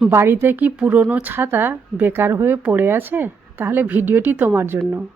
বাড়িতে কি পুরনো ছাতা বেকার হয়ে পড়ে আছে? তাহলে ভিডিওটি তোমার জন্য।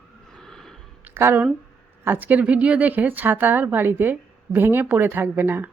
কারণ আজকের ভিডিও দেখে ছাতা আর বাড়িতে ভেঙে পড়ে থাকবে না।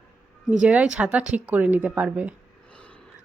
নিজেরাই ছাতা ঠিক করে নিতে পারবে।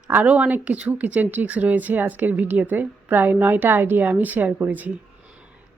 আরও অনেক কিছু কিচেন ট্রিক্স রয়েছে আজকের ভিডিওতে। প্রায় নয়টা আইডিয়া আমি শেয়ার করেছি।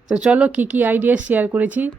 তো চলো কি কি আইডিয়া শেয়ার করেছি?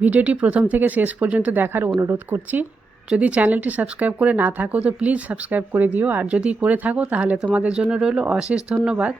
ভিডিওটি প্রথম থেকে শেষ পর্যন্ত দেখার অনুরোধ করছি। যদি চ্যানেলটি সাবস্ক্রাইব করে না থাকো, তো প্লিজ সাবস্ক্রাইব করে দিও। আর যদি করে থাকো, তাহলে তোমাদের জন্য রইল অশেষ ধন্যবাদ।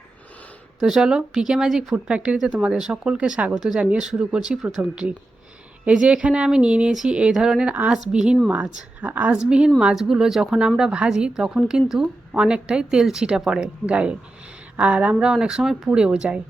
তো চলো পিকে ম্যাজিক ফুড ফ্যাক্টরিতে তোমাদের সকলকে স্বাগত জানিয়ে শুরু করছি প্রথম ট্রিক এই যে এখানে আমি নিয়ে নিয়েছি এই ধরনের আঁশবিহীন মাছ। আর আঁশবিহীন মাছগুলো যখন আমরা ভাজি, তখন কিন্তু অনেকটাই তেল ছিটা পড়ে গায়ে। আর আমরা অনেক সময় পুড়েও যাই।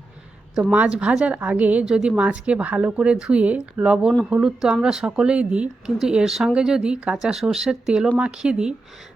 তো মাছ ভাজার আগে যদি মাছকে ভালো করে ধুয়ে, লবণ, হলুদ তো আমরা সকলেই দিই, কিন্তু এর সঙ্গে যদি কাঁচা সর্ষের তেলও মাখিয়ে দিই,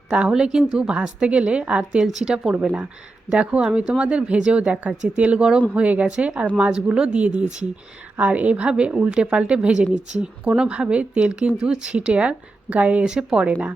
তাহলে কিন্তু ভাজতে গেলে আর তেল ছিটা পড়বে না। দেখো, আমি তোমাদের ভেজেও দেখাচ্ছি, তেল গরম হয়ে গেছে আর মাছগুলো দিয়ে দিয়েছি। আর এভাবে উল্টে পাল্টে ভেজে নিচ্ছি। কোনোভাবে তেল কিন্তু ছিটে আর গায়ে এসে পড়ে না।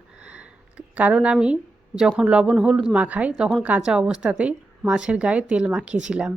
কারণ আমি যখন লবণ, হলুদ মাখাই, তখন কাঁচা অবস্থাতেই মাছের গায়ে তেল মাখিয়েছিলাম।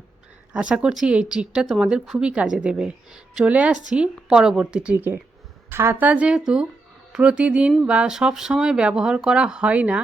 আশা করছি এই ট্রিকটা তোমাদের খুবই কাজে দেবে। চলে আসছি পরবর্তী ট্রিকে ছাতা যেহেতু প্রতিদিন বা সব সময় ব্যবহার করা হয় না,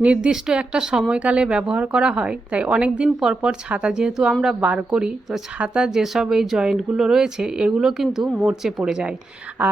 নির্দিষ্ট একটা সময়কালে ব্যবহার করা হয়, তাই অনেক দিন পর পর ছাতা যেহেতু আমরা বার করি, তো ছাতার যেসব এই জয়েন্টগুলো রয়েছে, এগুলো কিন্তু মরচে পড়ে যায়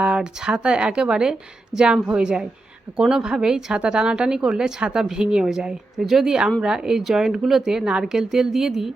আর ছাতা একেবারে জাম হয়ে যায়। কোনোভাবেই ছাতা টানাটানি করলে ছাতা ভেঙেও যায়। তো যদি আমরা এই জয়েন্টগুলোতে নারকেল তেল দিয়ে দিই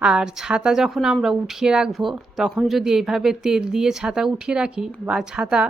আর ছাতা যখন আমরা উঠিয়ে রাখব, তখন যদি এইভাবে তেল দিয়ে ছাতা উঠিয়ে রাখি বা ছাতা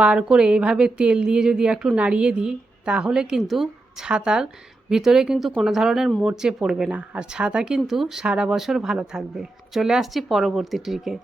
বার করে এইভাবে তেল দিয়ে যদি একটু নাড়িয়ে দিই, তাহলে কিন্তু ছাতার ভিতরে কিন্তু কোনো ধরনের মরচে পড়বে না। আর ছাতা কিন্তু সারা বছর ভালো থাকবে। চলে আসছি পরবর্তী ট্রিকে।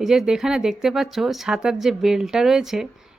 এই যে এখানে দেখতে পাচ্ছ, ছাতার যে বেলটা রয়েছে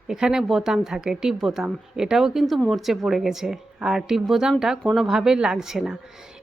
এখানে বোতাম থাকে, টিপ বোতাম। এটাও কিন্তু মরচে পড়ে গেছে। আর টিপ বোতামটা কোনোভাবেই লাগছে না।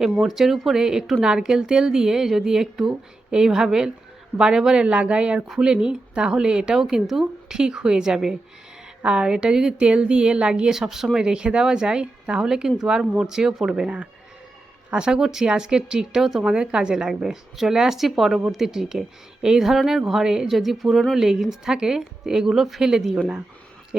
এই মরচের উপরে একটু নারকেল তেল দিয়ে যদি একটু এইভাবে বারে বারে লাগাই আর খুলে নিই, তাহলে এটাও কিন্তু ঠিক হয়ে যাবে। আর এটা যদি তেল দিয়ে লাগিয়ে সবসময় রেখে দেওয়া যায়, তাহলে কিন্তু আর মরচেও পড়বে না। আশা করছি আজকের ট্রিকটাও তোমাদের কাজে লাগবে। চলে আসছি পরবর্তী ট্রিকে এই ধরনের ঘরে যদি পুরনো লেগিংস থাকে, এগুলো ফেলে দিও না।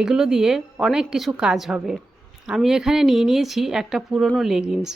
এগুলো দিয়ে অনেক কিছু কাজ হবে। আমি এখানে নিয়ে নিয়েছি একটা পুরনো লেগিংস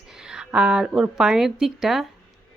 আর ওর পায়ের দিকটা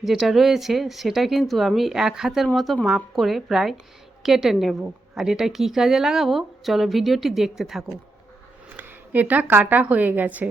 যেটা রয়েছে, সেটা কিন্তু আমি এক হাতের মতো মাপ করে প্রায় কেটে নেব। আর এটা কি কাজে লাগাবো? চলো ভিডিওটি দেখতে থাকো। এটা কাটা হয়ে গেছে।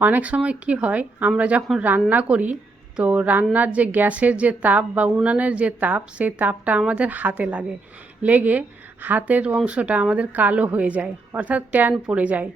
অনেক সময় কি হয়, আমরা যখন রান্না করি, তো রান্নার যে গ্যাসের যে তাপ বা উনানের যে তাপ, সেই তাপটা আমাদের হাতে লাগে। লেগে হাতের অংশটা আমাদের কালো হয়ে যায়, অর্থাৎ ট্যান পড়ে যায়।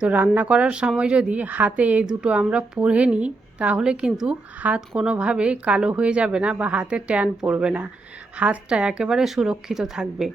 তো রান্না করার সময় যদি হাতে এই দুটো আমরা পরে নিই তাহলে কিন্তু হাত কোনোভাবেই কালো হয়ে যাবে না বা হাতে ট্যান পড়বে না। হাতটা একেবারে সুরক্ষিত থাকবে।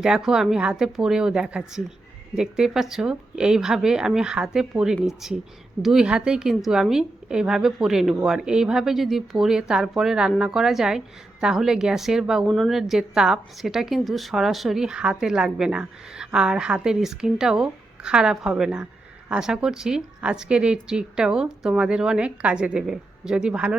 দেখো আমি হাতে পরেও দেখাচ্ছি। দেখতেই পাচ্ছ, এইভাবে আমি হাতে পরে নিচ্ছি। দুই হাতেই কিন্তু আমি এইভাবে পরে নেব। আর এইভাবে যদি পরে তারপরে রান্না করা যায়, তাহলে গ্যাসের বা উনুনের যে তাপ, সেটা কিন্তু সরাসরি হাতে লাগবে না। আর হাতের স্কিনটাও খারাপ হবে না। আশা করছি আজকের এই ট্রিকটাও তোমাদের অনেক কাজে দেবে। যদি ভালো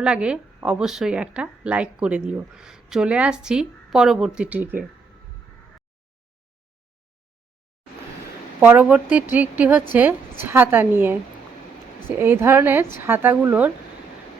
লাগে, অবশ্যই একটা লাইক করে দিও। চলে আসছি পরবর্তী ট্রিকে। পরবর্তী ট্রিকটি হচ্ছে ছাতা নিয়ে। এই ধরনের ছাতাগুলোর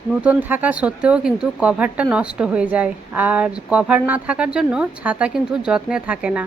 নতুন থাকা সত্ত্বেও কিন্তু কভারটা নষ্ট হয়ে যায়। আর কভার না থাকার জন্য ছাতা কিন্তু যত্নে থাকে না।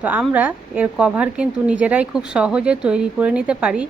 তো আমরা এর কভার কিন্তু নিজেরাই খুব সহজে তৈরি করে নিতে পারি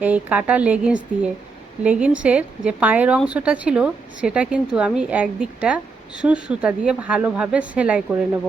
এই কাটা লেগিংস দিয়ে। লেগিংসের যে পায়ের অংশটা ছিল, সেটা কিন্তু আমি একদিকটা সুচ সুতা দিয়ে ভালোভাবে সেলাই করে নেব।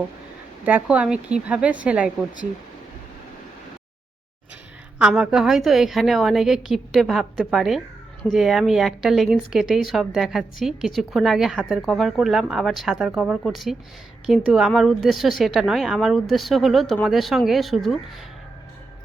দেখো আমি কীভাবে সেলাই করছি। আমাকে হয়তো এখানে অনেকে কিপটে ভাবতে পারে যে আমি একটা লেগিংস কেটেই সব দেখাচ্ছি। কিছুক্ষণ আগে হাতের কভার করলাম, আবার ছাতার কভার করছি। কিন্তু আমার উদ্দেশ্য সেটা নয়। আমার উদ্দেশ্য হলো তোমাদের সঙ্গে শুধু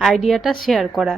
আইডিয়াটা শেয়ার করা।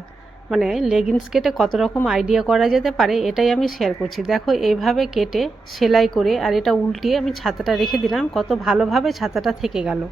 মানে লেগিংস কেটে কত রকম আইডিয়া করা যেতে পারে, এটাই আমি শেয়ার করছি। দেখো এইভাবে কেটে সেলাই করে আর এটা উল্টিয়ে আমি ছাতাটা রেখে দিলাম, কত ভালোভাবে ছাতাটা থেকে গেল।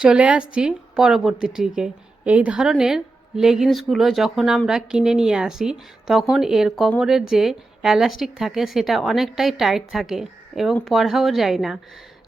চলে আসছি পরবর্তী ট্রিকে এই ধরনের লেগিংসগুলো যখন আমরা কিনে নিয়ে আসি, তখন এর কোমরের যে এলাস্টিক থাকে সেটা অনেকটাই টাইট থাকে এবং পরাও যায় না।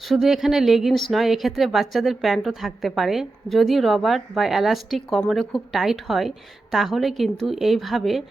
শুধু এখানে লেগিংস নয়, এক্ষেত্রে বাচ্চাদের প্যান্টও থাকতে পারে। যদি রবার্ট বা এলাস্টিক কোমরে খুব টাইট হয়, তাহলে কিন্তু এইভাবে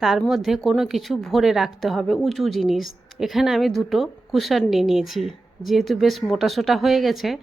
তার মধ্যে কোনো কিছু ভরে রাখতে হবে, উঁচু জিনিস। এখানে আমি দুটো কুশন নিয়ে নিয়েছি। যেহেতু বেশ মোটাসোটা হয়ে গেছে,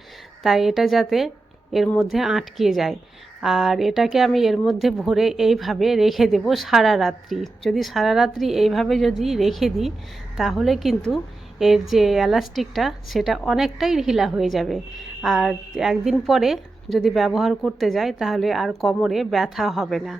তাই এটা যাতে এর মধ্যে আটকে যায়। আর এটাকে আমি এর মধ্যে ভরে এইভাবে রেখে দেব সারা রাত্রি। যদি সারা রাত্রি এইভাবে যদি রেখে দিই, তাহলে কিন্তু এর যে এলাস্টিকটা, সেটা অনেকটাই ঢিলা হয়ে যাবে। আর একদিন পরে যদি ব্যবহার করতে যাই, তাহলে আর কোমরে ব্যথা হবে না।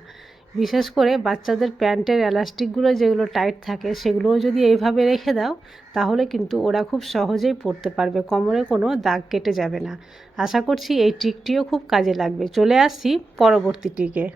বিশেষ করে বাচ্চাদের প্যান্টের এলাস্টিকগুলো যেগুলো টাইট থাকে সেগুলোও যদি এইভাবে রেখে দাও, তাহলে কিন্তু ওরা খুব সহজেই পরতে পারবে, কোমরে কোনো দাগ কেটে যাবে না। আশা করছি এই ট্রিকটিও খুব কাজে লাগবে। চলে আসছি পরবর্তী ট্রিকে।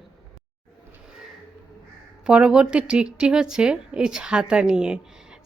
পরবর্তী ট্রিকটি হচ্ছে এই ছাতা নিয়ে।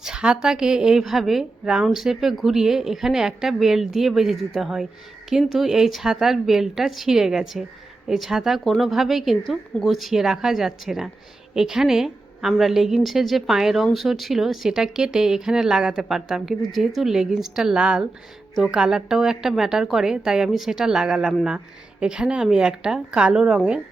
ছাতাকে এইভাবে রাউন্ড শেপে ঘুরিয়ে এখানে একটা বেল্ট দিয়ে বেঁধে দিতে হয়। কিন্তু এই ছাতার বেল্টটা ছিঁড়ে গেছে। এই ছাতা কোনোভাবেই কিন্তু গুছিয়ে রাখা যাচ্ছে না। এখানে আমরা লেগিংসের যে পায়ের অংশ ছিল, সেটা কেটে এখানে লাগাতে পারতাম। কিন্তু যেহেতু লেগিংসটা লাল, তো কালারটাও একটা ম্যাটার করে, তাই আমি সেটা লাগালাম না। এখানে আমি একটা কালো রঙের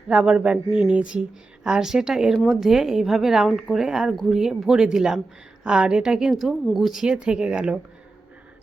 রাবার ব্যান্ড নিয়ে নিয়েছি। আর সেটা এর মধ্যে এইভাবে রাউন্ড করে আর ঘুরিয়ে ভরে দিলাম। আর এটা কিন্তু গুছিয়ে থেকে গেল।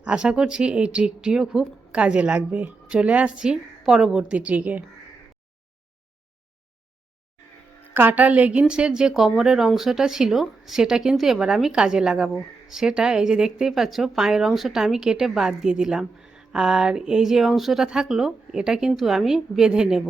আশা করছি এই ট্রিকটিও খুব কাজে লাগবে। চলে আসছি পরবর্তী ট্রিকে কাটা লেগিংসের যে কোমরের অংশটা ছিল, সেটা কিন্তু এবার আমি কাজে লাগাবো। সেটা এই যে দেখতেই পাচ্ছ, পায়ের অংশটা আমি কেটে বাদ দিয়ে দিলাম। আর এই যে অংশটা থাকল, এটা কিন্তু আমি বেঁধে নেব।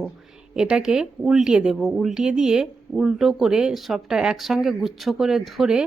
এটাকে উল্টিয়ে দেব। উল্টিয়ে দিয়ে উল্টো করে সবটা একসঙ্গে গুচ্ছ করে ধরে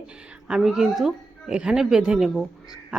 আমি কিন্তু এখানে বেঁধে নেব।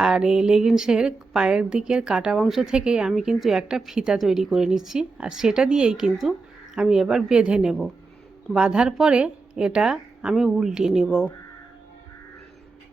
আর এই লেগিংসের পায়ের দিকের কাটা অংশ থেকে আমি কিন্তু একটা ফিতা তৈরি করে নিচ্ছি। আর সেটা দিয়েই কিন্তু আমি এবার বেঁধে নেব। বাঁধার পরে এটা আমি উল্টিয়ে নেব।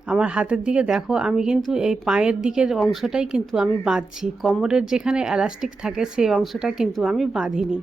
আমার হাতের দিকে দেখো, আমি কিন্তু এই পায়ের দিকের অংশটাই কিন্তু আমি বাঁধছি। কোমরের যেখানে এলাস্টিক থাকে, সেই অংশটা কিন্তু আমি বাঁধিনি।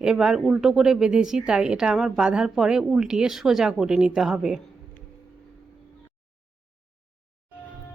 এবার উল্টো করে বেঁধেছি, তাই এটা আমার বাঁধার পরে উল্টিয়ে সোজা করে নিতে হবে।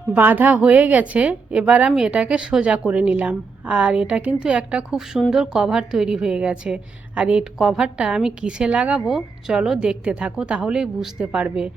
বাঁধা হয়ে গেছে, এবার আমি এটাকে সোজা করে নিলাম। আর এটা কিন্তু একটা খুব সুন্দর কভার তৈরি হয়ে গেছে। আর এই কভারটা আমি কিসে লাগাবো? চলো দেখতে থাকো, তাহলেই বুঝতে পারবে।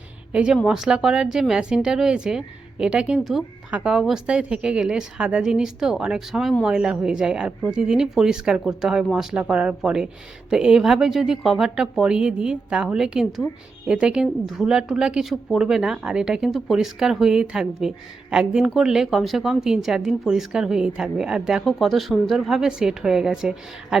এই যে মশলা করার যে মেশিনটা রয়েছে এটা কিন্তু ফাঁকা অবস্থায় থেকে গেলে সাদা জিনিস তো অনেক সময় ময়লা হয়ে যায় আর প্রতিদিনই পরিষ্কার করতে হয় মশলা করার পরে। তো এইভাবে যদি কভারটা পরিয়ে দিই, তাহলে কিন্তু এতে কিন্তু ধুলা টুলা কিছু পড়বে না আর এটা কিন্তু পরিষ্কার হয়েই থাকবে। একদিন করলে কমসে কম তিন চার দিন পরিষ্কার হয়েই থাকবে। আর দেখো কত সুন্দরভাবে সেট হয়ে গেছে। আর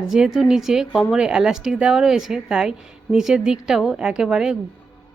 যেহেতু নিচে কোমরে এলাস্টিক দেওয়া রয়েছে, তাই নিচের দিকটাও একেবারে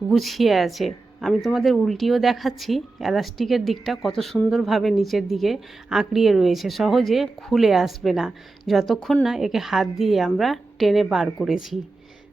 গুছিয়ে আছে। আমি তোমাদের উল্টিও দেখাচ্ছি, এলাস্টিকের দিকটা কত সুন্দরভাবে নিচের দিকে আঁকড়িয়ে রয়েছে, সহজে খুলে আসবে না। যতক্ষণ না একে হাত দিয়ে আমরা টেনে বার করেছি।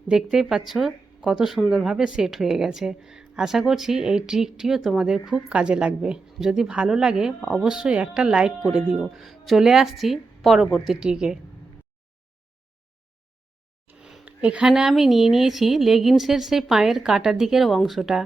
দেখতেই পাচ্ছ কত সুন্দরভাবে সেট হয়ে গেছে। আশা করছি এই ট্রিকটিও তোমাদের খুব কাজে লাগবে। যদি ভালো লাগে অবশ্যই একটা লাইক করে দিও। চলে আসছি পরবর্তী ট্রিকে। এখানে আমি নিয়ে নিয়েছি লেগিংসের সেই পায়ের কাটার দিকের অংশটা।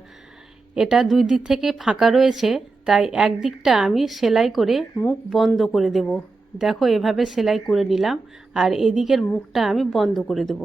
এটা দুই দিক থেকে ফাঁকা রয়েছে, তাই একদিকটা আমি সেলাই করে মুখ বন্ধ করে দেব। দেখো এভাবে সেলাই করে নিলাম, আর এদিকের মুখটা আমি বন্ধ করে দেব।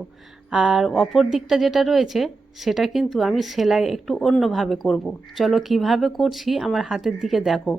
আর অপর দিকটা যেটা রয়েছে, সেটা কিন্তু আমি সেলাই একটু অন্যভাবে করব। চলো কীভাবে করছি আমার হাতের দিকে দেখো।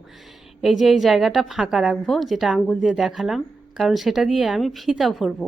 এই যে এই জায়গাটা ফাঁকা রাখব, যেটা আঙ্গুল দিয়ে দেখালাম, কারণ সেটা দিয়ে আমি ফিতা ভরবো।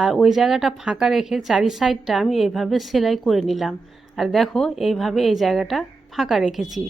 আর ওই জায়গাটা ফাঁকা রেখে চারি সাইডটা আমি এইভাবে সেলাই করে নিলাম। আর দেখো এইভাবে এই জায়গাটা ফাঁকা রেখেছি।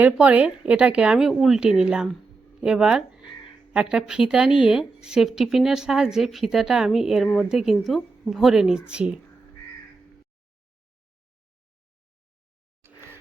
এরপরে এটাকে আমি উল্টে নিলাম। এবার একটা ফিতা নিয়ে সেফটি পিনের সাহায্যে ফিতাটা আমি এর মধ্যে কিন্তু ভরে নিচ্ছি।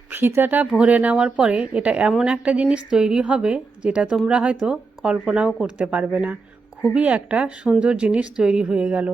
ফিতাটা ভরে নেওয়ার পরে এটা এমন একটা জিনিস তৈরি হবে যেটা তোমরা হয়তো কল্পনাও করতে পারবে না। খুবই একটা সুন্দর জিনিস তৈরি হয়ে গেল।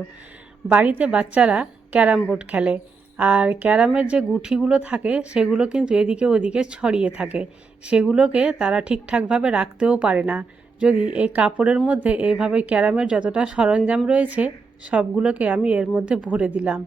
বাড়িতে বাচ্চারা ক্যারাম বোর্ড খেলে। আর ক্যারামের যে গুঠিগুলো থাকে, সেগুলো কিন্তু এদিকে ওদিকে ছড়িয়ে থাকে। সেগুলোকে তারা ঠিকঠাকভাবে রাখতেও পারে না। যদি এই কাপড়ের মধ্যে এইভাবে ক্যারামের যতটা সরঞ্জাম রয়েছে, সবগুলোকে আমি এর মধ্যে ভরে দিলাম।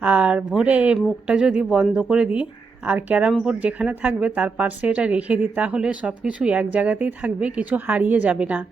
আর ভরে এই মুখটা যদি বন্ধ করে দিই, আর ক্যারাম বোর্ড যেখানে থাকবে, তার পাশে এটা রেখে দিই, তাহলে সব কিছু এক জায়গাতেই থাকবে, কিছু হারিয়ে যাবে না।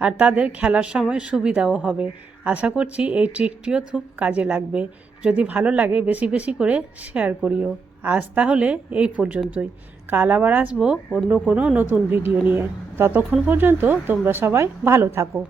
আর তাদের খেলার সময় সুবিধাও হবে। আশা করছি এই ট্রিকটিও খুব কাজে লাগবে। যদি ভালো লাগে বেশি বেশি করে শেয়ার করিও। আজ তাহলে এই পর্যন্তই। কাল আবার আসব অন্য কোনো নতুন ভিডিও নিয়ে। ততক্ষণ পর্যন্ত তোমরা সবাই ভালো থাকো।